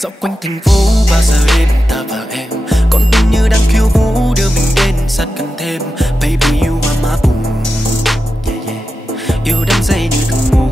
dạo quanh thành phố bao giờ đêm ta và em? Còn tim như đang khiêu vũ đưa mình đến sát gần thêm. Baby you are my boo. Yeah, yeah. yêu đắm say như từng ngủ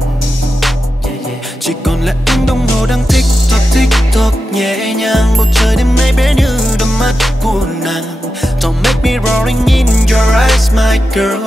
yeah, yeah. chỉ còn lại tiếng đồng hồ đang thích tock thích tock nhẹ nhàng. Bầu trời đêm nay bé như đôi mắt của nàng. Don't make me roaring in your eyes my girl.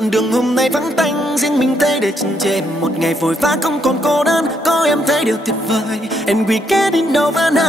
Đoạn đường hôm nay vắng tanh, riêng mình thấy để chân chê một ngày vội vã không còn cô đơn, có em thấy điều tuyệt vời. And we in over night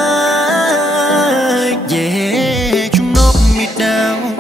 yeah, chúng nó me down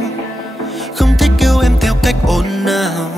không thích kêu em theo cách ồn nào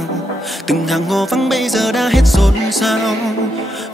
từng hàng ngô vắng bây giờ đã hết xôn xao.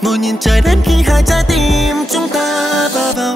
Ngồi nhìn trời đến khi hai trái tim chúng ta va vào.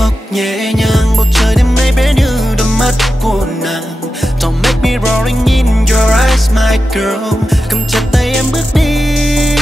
Tích nhẹ nhàng, bầu trời đêm nay bé như đôi mắt của nàng. Don't make me roaring in your eyes, my girl. Cầm chặt tay em bước đi.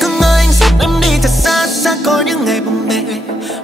Cơn ơi, anh sắp em đi thật xa xa có những ngày bồng bề.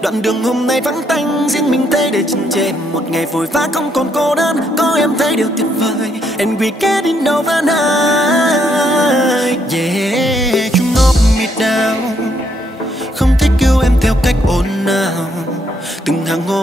Đoạn đường hôm nay vắng tanh, riêng mình thấy để chân chê Một ngày vội vã không còn cô đơn, có em thấy điều tuyệt vời. And we getting over night Yeah.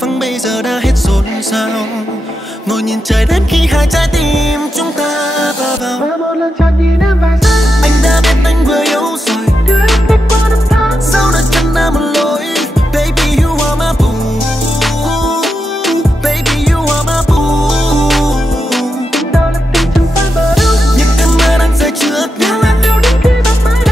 Vắng bây giờ đã hết rộn ràng ngồi nhìn trời đến khi hai trái tim chúng ta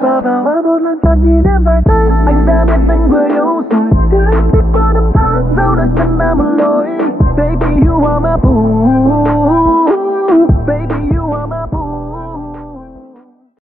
và vào hoa một lần chợt nhìn em vài giây Anh đã biết anh vừa yêu.